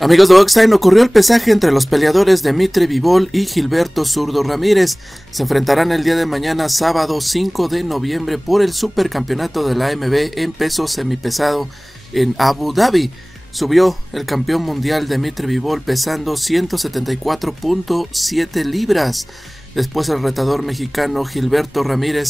Amigos de Boxtime, ocurrió el pesaje entre los peleadores Dimitri Vivol y Gilberto Zurdo Ramírez. Se enfrentarán el día de mañana, sábado 5 de noviembre, por el supercampeonato de la AMB en peso semipesado en Abu Dhabi. Subió el campeón mundial Dimitri Vivol pesando 174.7 libras. Después el retador mexicano Gilberto Ramírez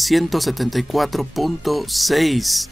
174.6.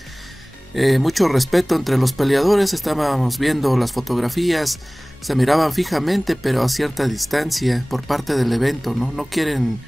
Eh, mucho respeto entre los peleadores, estábamos viendo las fotografías, se miraban fijamente pero a cierta distancia por parte del evento, ¿no? No quieren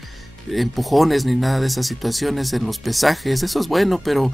empujones ni nada de esas situaciones en los pesajes, eso es bueno, pero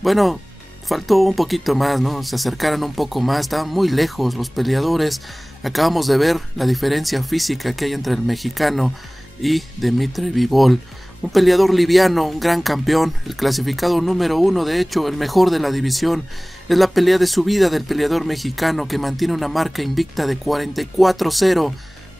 bueno, faltó un poquito más, ¿no? Se acercaron un poco más, estaban muy lejos los peleadores, acabamos de ver la diferencia física que hay entre el mexicano y Dimitri Vivol. Un peleador liviano, un gran campeón, el clasificado número uno, de hecho, el mejor de la división. Es la pelea de su vida del peleador mexicano que mantiene una marca invicta de 44-0,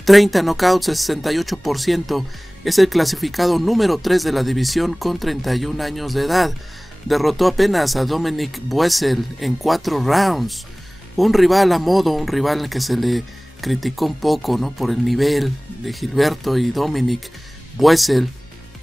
30 knockouts, 68%. Es el clasificado número 3 de la división con 31 años de edad. Derrotó apenas a Dominic Buessel en 4 rounds. Un rival a modo, un rival que se le criticó un poco ¿no? por el nivel de Gilberto y Dominic Buessel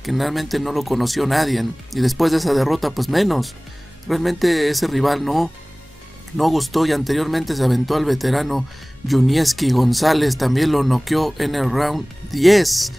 que realmente no lo conoció nadie. Y después de esa derrota, pues menos. Realmente ese rival no, no gustó y anteriormente se aventó al veterano Junieski González, también lo noqueó en el round 10.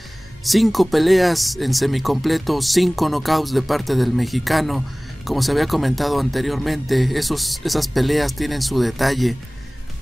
Cinco peleas en semicompleto, cinco knockouts de parte del mexicano. Como se había comentado anteriormente, esos, esas peleas tienen su detalle.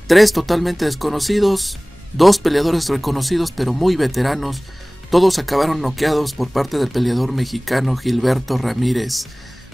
Tres totalmente desconocidos, dos peleadores reconocidos pero muy veteranos todos acabaron noqueados por parte del peleador mexicano Gilberto Ramírez.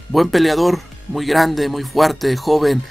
Buen peleador, muy grande, muy fuerte, joven,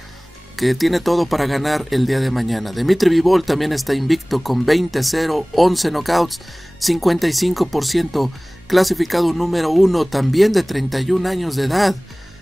que tiene todo para ganar el día de mañana. Dimitri Vivol también está invicto con 20-0, 11 knockouts, 55%, clasificado número 1, también de 31 años de edad.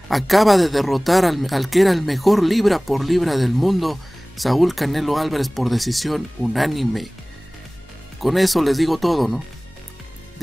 Acaba de derrotar al, al, que era el mejor libra por libra del mundo, Saúl Canelo Álvarez por decisión unánime. Con eso les digo todo, ¿no?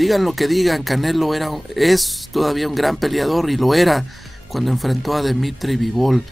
Digan lo que digan, Canelo era, es todavía un gran peleador y lo era cuando enfrentó a Dimitri Vivol.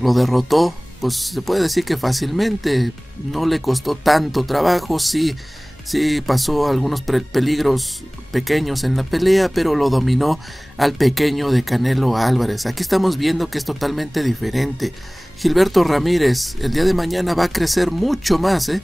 Lo derrotó, pues se puede decir que fácilmente, no le costó tanto trabajo, sí, sí pasó algunos peligros pequeños en la pelea, pero lo dominó al pequeño de Canelo Álvarez. Aquí estamos viendo que es totalmente diferente. Gilberto Ramírez el día de mañana va a crecer mucho más, ¿eh?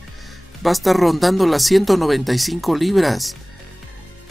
va a estar rondando las 195 libras.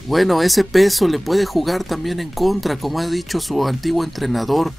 Bueno, ese peso le puede jugar también en contra, como ha dicho su antiguo entrenador,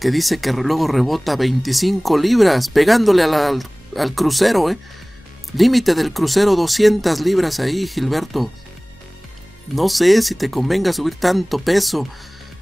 que dice que luego rebota 25 libras, pegándole al, crucero, ¿eh? Límite del crucero 200 libras ahí, Gilberto. No sé si te convenga subir tanto peso.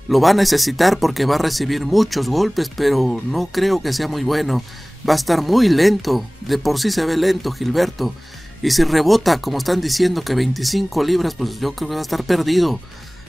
Lo va a necesitar porque va a recibir muchos golpes, pero no creo que sea muy bueno. Va a estar muy lento. De por sí se ve lento, Gilberto. Y si rebota, como están diciendo que 25 libras, pues yo creo que va a estar perdido.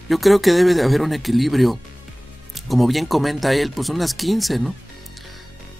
Yo creo que debe de haber un equilibrio. Como bien comenta él, pues unas 15, ¿no?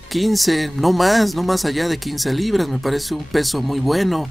15, no más, no más allá de 15 libras, me parece un peso muy bueno.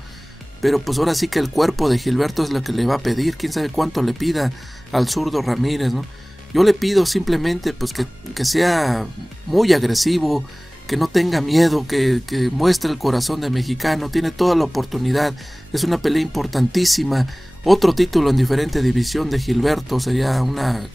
Pero pues ahora sí que el cuerpo de Gilberto es lo que le va a pedir, quién sabe cuánto le pida al zurdo Ramírez, ¿no? Yo le pido simplemente pues que, que sea muy agresivo, que no tenga miedo, que, muestre el corazón de mexicano, tiene toda la oportunidad, es una pelea importantísima, otro título en diferente división de Gilberto sería una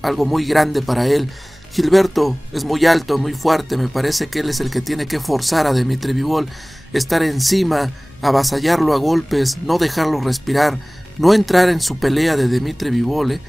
algo muy grande para él. Gilberto es muy alto, muy fuerte, me parece que él es el que tiene que forzar a Dimitri Vivol, estar encima, avasallarlo a golpes, no dejarlo respirar, no entrar en su pelea de Dimitri Vivol, ¿eh?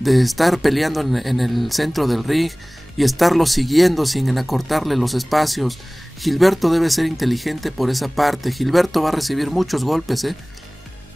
de estar peleando en el centro del ring, y estarlo siguiendo sin acortarle los espacios. Gilberto debe ser inteligente por esa parte. Gilberto va a recibir muchos golpes, ¿eh?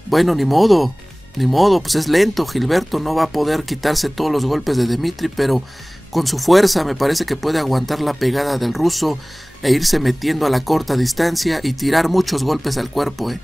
Bueno, ni modo, ni modo, pues es lento. Gilberto no va a poder quitarse todos los golpes de Dimitri, pero con su fuerza me parece que puede aguantar la pegada del ruso e irse metiendo a la corta distancia y tirar muchos golpes al cuerpo, ¿eh?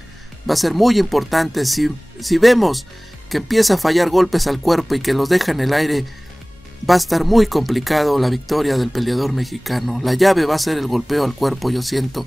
Va a ser muy importante si, si vemos que empieza a fallar golpes al cuerpo y que los deja en el aire, va a estar muy complicado la victoria del peleador mexicano. La llave va a ser el golpeo al cuerpo, yo siento.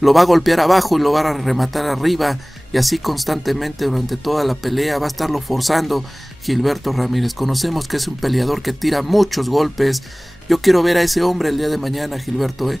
Lo va a golpear abajo y lo va a rematar arriba y así constantemente durante toda la pelea va a estarlo forzando Gilberto Ramírez. Conocemos que es un peleador que tira muchos golpes. Yo quiero ver a ese hombre el día de mañana, Gilberto, ¿eh?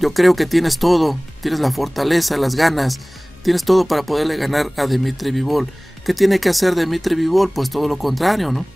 Yo creo que tienes todo, tienes la fortaleza, las ganas, tienes todo para poderle ganar a Dimitri Vivol. ¿Qué tiene que hacer Dimitri Vivol? Pues todo lo contrario, ¿no?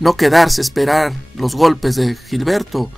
No quedarse, esperar los golpes de Gilberto.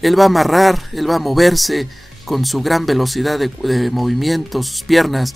Él va a amarrar, él va a moverse con su gran velocidad de, movimiento, sus piernas,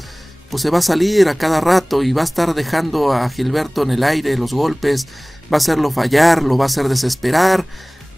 pues se va a salir a cada rato y va a estar dejando a Gilberto en el aire los golpes, va a hacerlo fallar, lo va a hacer desesperar.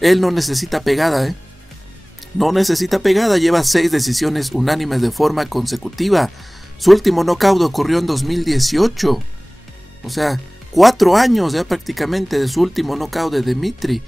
Él no necesita pegada, ¿eh? No necesita pegada, lleva seis decisiones unánimes de forma consecutiva. Su último knockout ocurrió en 2018. O sea, cuatro años ya prácticamente de su último knockout de Dimitri.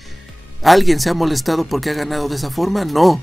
¿Alguien se ha molestado porque ha ganado de esa forma? No.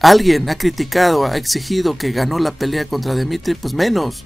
¿Alguien ha criticado, ha exigido que ganó la pelea contra Dimitri? Pues menos.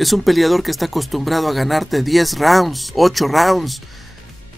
Es un peleador que está acostumbrado a ganarte 10 rounds, 8 rounds.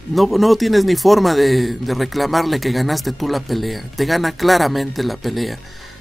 No, no tienes ni forma de, de, reclamarle que ganaste tú la pelea. Te gana claramente la pelea.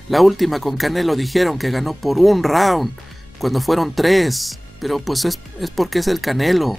La última con Canelo dijeron que ganó por un round, cuando fueron tres. Pero pues es, es porque es el Canelo.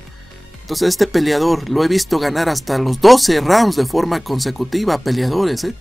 Entonces este peleador lo he visto ganar hasta los 12 rounds de forma consecutiva peleadores. ¿eh?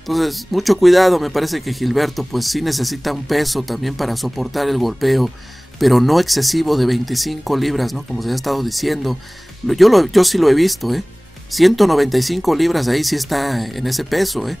Entonces mucho cuidado, me parece que Gilberto pues sí necesita un peso también para soportar el golpeo pero no excesivo de 25 libras, ¿no? Como se ha estado diciendo. Yo, lo, yo sí lo he visto, ¿eh? 195 libras ahí sí está en ese peso, ¿eh?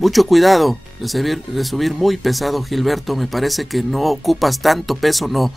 Mucho cuidado de subir, de subir muy pesado, Gilberto. Me parece que no ocupas tanto peso, no.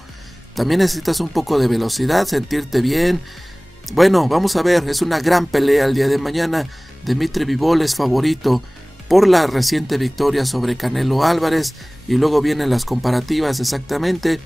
También necesitas un poco de velocidad, sentirte bien. Bueno, vamos a ver, es una gran pelea el día de mañana. Dimitri Vivol es favorito por la reciente victoria sobre Canelo Álvarez y luego vienen las comparativas exactamente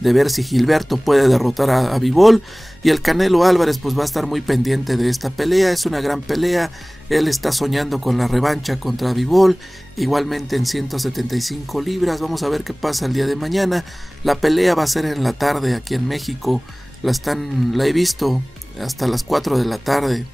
de ver si Gilberto puede derrotar a, a Vivol y el Canelo Álvarez pues va a estar muy pendiente de esta pelea, es una gran pelea, él está soñando con la revancha contra Vivol, igualmente en 175 libras, vamos a ver qué pasa el día de mañana, la pelea va a ser en la tarde aquí en México, la están la he visto hasta las 4 de la tarde.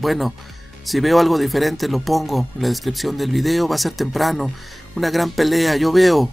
Bueno, si veo algo diferente lo pongo en la descripción del video, va a ser temprano, una gran pelea, yo veo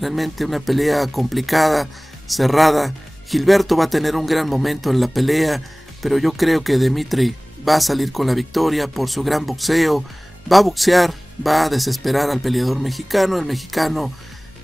realmente una pelea complicada cerrada. Gilberto va a tener un gran momento en la pelea, pero yo creo que Dimitri va a salir con la victoria por su gran boxeo. Va a boxear, va a desesperar al peleador mexicano. El mexicano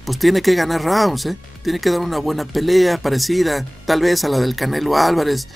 pues tiene que ganar rounds, ¿eh? tiene que dar una buena pelea parecida, tal vez a la del Canelo Álvarez,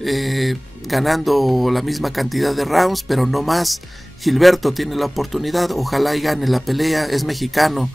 eh, ganando la misma cantidad de rounds, pero no más. Gilberto tiene la oportunidad, ojalá y gane la pelea, es mexicano.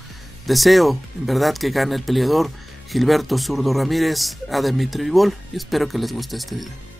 Deseo en verdad que gane el peleador Gilberto Zurdo Ramírez, a Dimitri Vivol y espero que les guste este video.